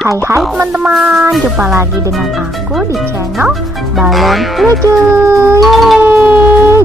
Hai hai teman-teman, jumpa lagi dengan aku di channel Balon Lucu!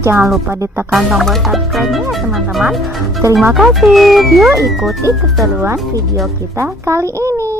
Jangan lupa ditekan tombol subscribe ya teman-teman. Terima kasih. Yuk ikuti keseruan video kita kali ini.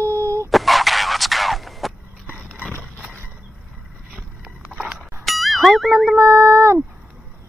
Hai teman-teman.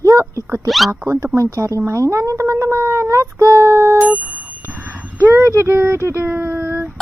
Yuk ikuti aku untuk mencari mainan nih teman-teman Du du du du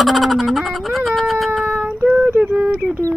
Na na na na na Du du du du du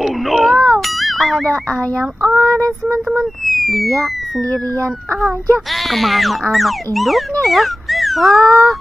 Oh no! Wow ada ayam orange teman-teman. Dia sendirian aja. Ke mana anak induknya ya? Wah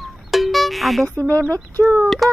ada si bebek juga.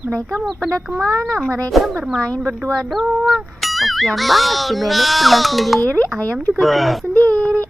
Mereka mau pada ke mana? Mereka bermain berdua doang. Kasihan banget si bebek tinggal sendiri Ayam juga tinggal sendiri.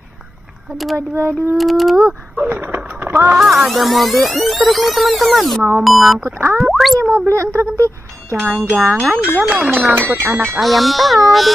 Aduh aduh aduh Wah ada mobil truk nih teman-teman. Mau mengangkut apa ya mobil truk nanti? Jangan-jangan dia mau mengangkut anak ayam tadi.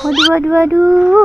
Waduh waduh waduh.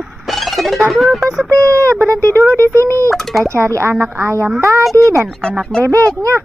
Sebentar dulu Pak Supir Berhenti dulu di sini. Kita cari anak ayam tadi dan anak bebeknya.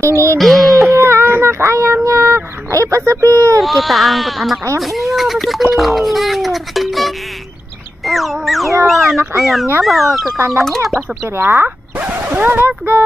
Ini dia anak ayamnya. Ayo Pak Supir, kita angkut anak ayam. Ini yuk Pak Supir. Ayo anak ayamnya bawa ke kandangnya ya Pak Supir ya. Yuk let's go.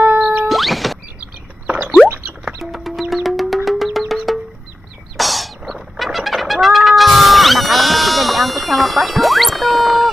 Wah, anak ayamnya sudah diangkut sama Pak Supir tuh.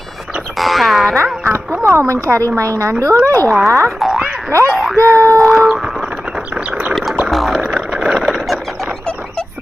Sekarang aku mau mencari mainan dulu ya. Let's go.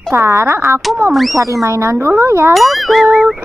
Sekarang aku mau mencari mainan dulu ya. Let's go.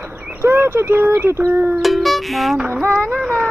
Na na na na na.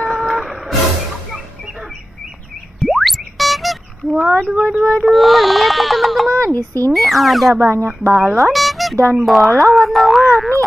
Waduh, waduh, waduh, lihat nih teman-teman, di sini ada banyak balon dan bola warna-warni.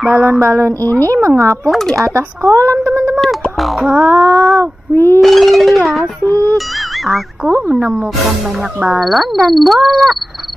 Balon-balon ini mengapung di atas kolam, teman-teman. Wow, wih, asik. Aku menemukan banyak balon dan bola.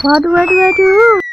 Waduh, waduh, waduh.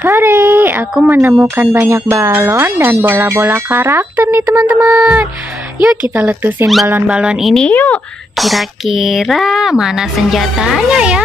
Hore, aku menemukan banyak balon dan bola-bola karakter nih teman-teman. Yuk kita letusin balon-balon ini yuk. Kira-kira mana senjatanya ya?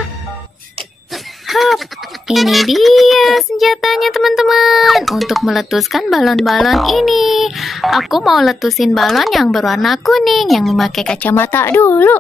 Hap, ini dia senjatanya teman-teman Untuk meletuskan balon-balon ini Aku mau letusin balon yang berwarna kuning Yang memakai kacamata dulu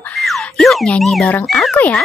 Yuk nyanyi bareng aku ya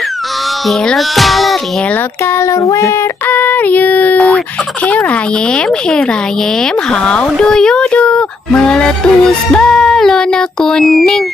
Yellow color, yellow color, where are you? Here I am, here I am, how do you do? Meletus balon kuning.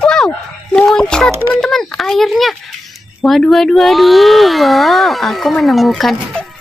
Wow, muncrat teman-teman airnya Waduh, waduh, waduh. Wow, aku menemukan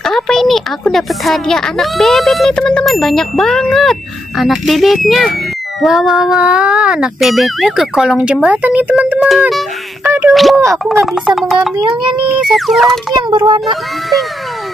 apa ini? Aku dapat hadiah anak bebek nih, teman-teman. Banyak banget anak bebeknya. Wah, wah, wah. Anak bebeknya ke kolong jembatan nih, teman-teman. Aduh, aku nggak bisa mengambilnya nih. Satu lagi yang berwarna pink.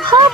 Hop,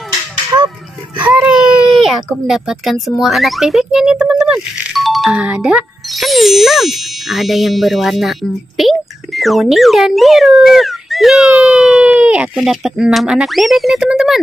hop. Hari, aku mendapatkan semua anak bebeknya nih, teman-teman. Ada enam. Ada yang berwarna pink, kuning, dan biru. Yeay, aku dapat 6 anak bebek nih teman-teman.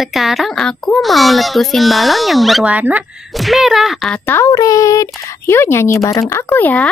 Sekarang aku mau letusin balon yang berwarna merah atau red. Yuk nyanyi bareng aku ya.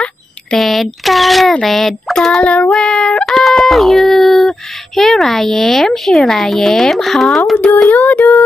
Red color, red color, where are you? Here I am, here I am, how do you do?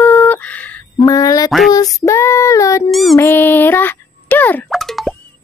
Meletus balon merah, dar,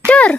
dar,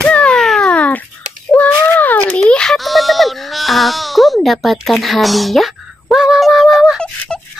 dar. Wow, lihat teman-teman. Aku mendapatkan hadiah. Wah, wah, wah, wah, wah.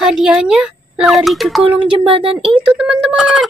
Hadiahnya lari ke kolong jembatan itu, teman-teman.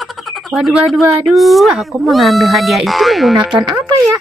Waduh, waduh, waduh. Aku mengambil hadiah itu menggunakan apa ya?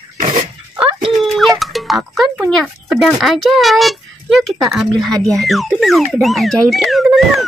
Oh iya, aku kan punya pedang ajaib. Yuk kita ambil hadiah itu dengan pedang ajaib ini, teman-teman.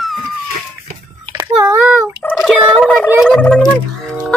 Wow, jauh hadiahnya, teman-teman.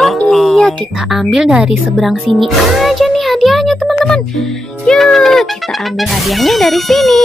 Oh iya, kita ambil dari seberang sini aja nih hadiahnya, teman-teman. Yuk, kita ambil hadiahnya dari sini.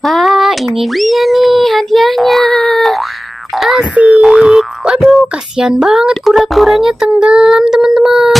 Wah, ini dia nih hadiahnya. Asik. Waduh, kasihan banget kura-kuranya tenggelam, teman-teman.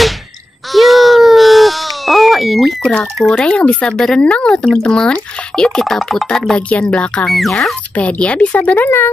Yuk. Oh, ini kura-kura yang bisa berenang loh, teman-teman. Yuk kita putar bagian belakangnya supaya dia bisa berenang.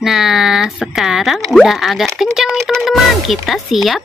Nah, sekarang udah agak kencang nih teman-teman. Kita siap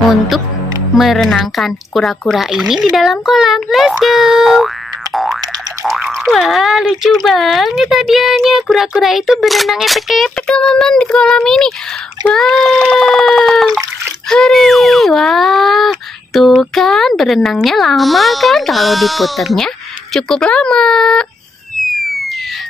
untuk merenangkan kura-kura ini di dalam kolam. Let's go! Wah, lucu banget hadiahnya. Kura-kura itu berenang epek-epek teman-teman di kolam ini. Wow, hari, wah, tuh kan berenangnya lama kan? Kalau diputernya cukup lama.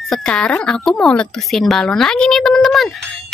Sekarang aku mau letusin balon lagi nih teman-teman.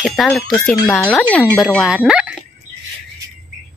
Kita letusin balon yang berwarna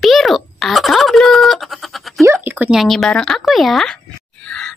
biru atau blue. Yuk ikut nyanyi bareng aku ya.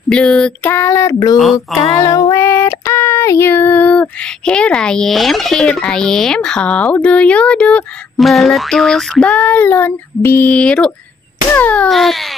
Blue color, blue Uh-oh. color, where are you? Here I am, here I am, how do you do? Meletus balon biru.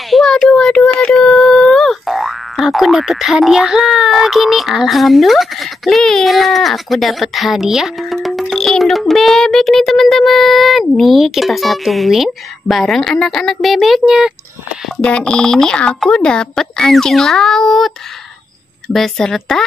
Waduh, waduh, waduh. Aku dapat hadiah lagi nih. Alhamdulillah, aku dapat hadiah induk bebek nih teman-teman. Nih kita satuin bareng anak-anak bebeknya. Dan ini aku dapat anjing laut beserta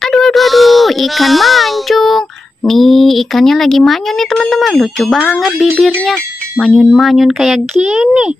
aduh aduh aduh ikan mancung. Nih ikannya lagi manyun nih teman-teman. Lucu banget bibirnya. Manyun-manyun kayak gini.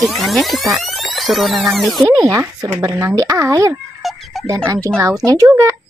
Ikannya kita suruh renang di sini ya, suruh berenang di air. Dan anjing lautnya juga.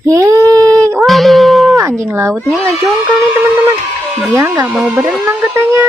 Yeay, waduh, anjing lautnya ngejongkal nih teman-teman. Dia nggak mau berenang katanya.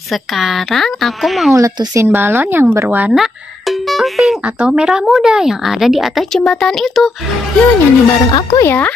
Sekarang aku mau letusin balon yang berwarna emping atau merah muda yang ada di atas jembatan itu. Yuk nyanyi bareng aku ya.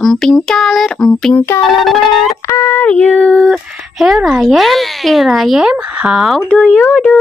Emping color, emping color, where are you? Here I am, here I am, how do you do?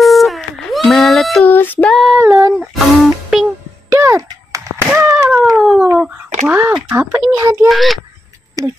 Meletus balon,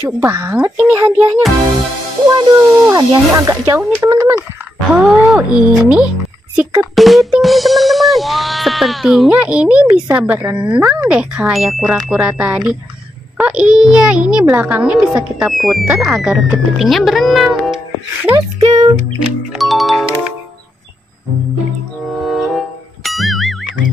Lucu banget ini hadiahnya. Waduh, hadiahnya agak jauh nih teman-teman. Oh, ini si kepiting nih teman-teman. Sepertinya ini bisa berenang deh kayak kura-kura tadi. Oh iya, ini belakangnya bisa kita putar agar kepitingnya berenang. Let's go.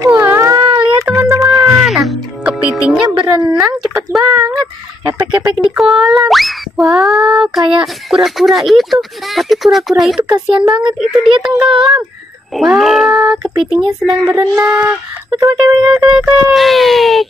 Wah, lihat teman-teman. Nah, kepitingnya berenang cepet banget. Epek-epek di kolam. Wow, kayak kura-kura itu. Tapi kura-kura itu kasihan banget. Itu dia tenggelam. Oh. Wah, kepitingnya sedang berenang.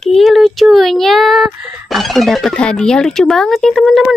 Ih, lucunya. Aku dapat hadiah lucu banget nih, teman-teman.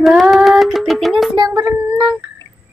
Wah, kepitingnya sedang berenang.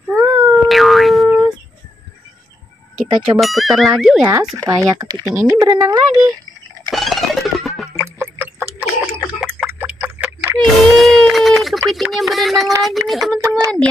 Wuh. Kita coba putar lagi ya, supaya kepiting ini berenang lagi.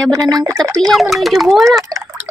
Dia berenang ke tepian menuju bola.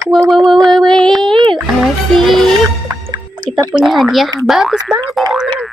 Wow, wow, wow, wow, wow. Asik. Kita punya hadiah bagus banget ya teman-teman.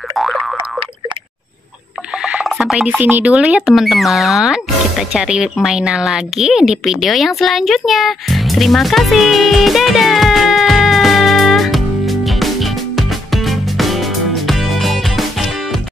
Sampai di sini dulu ya teman-teman. Kita cari mainan lagi di video yang selanjutnya. Terima kasih. Dah.